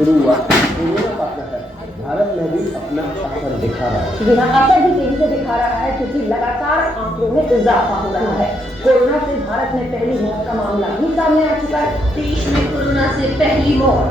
शुरू हुआ। कोरोना का कहर भारत में भी अपना असर दिखा रहा है। जी हाँ असर भी तेज़ी से दिखा रहा है क्योंकि लगातार आंकड़ों में इजाफा हो रहा है। कोरोना से भारत में पहली मौत का मामला भी सामने आ चुका है। देश में कोरोना से पहली मौत।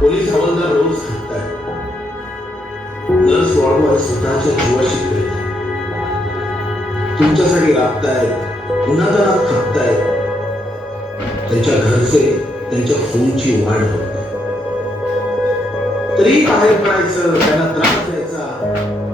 पोलीस हवालदार रोज खाताय नर्स वॉर्डवर स्वतःच्या जीवाशी खेळत तुमच्यासाठी राबतायत उन्हातानात खातायत त्यांच्या घरचे त्यांच्या फोनची वाढ बघताय तरी बाहेर पडायचं त्यांना त्रास द्यायचा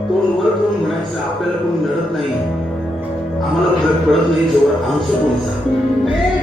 तोंड वर करून म्हणायचं आपल्याला कोण मिळत नाही. आम्हाला फरक पडत नाही जोवर आमचं कोण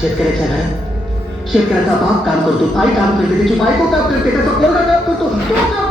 शेतकऱ्याच्या घरात शेतकऱ्याचा बाप काम करतो, आई काम करते, त्याची बायको काम करते, त्याचा पोरगा काम करतो तो काम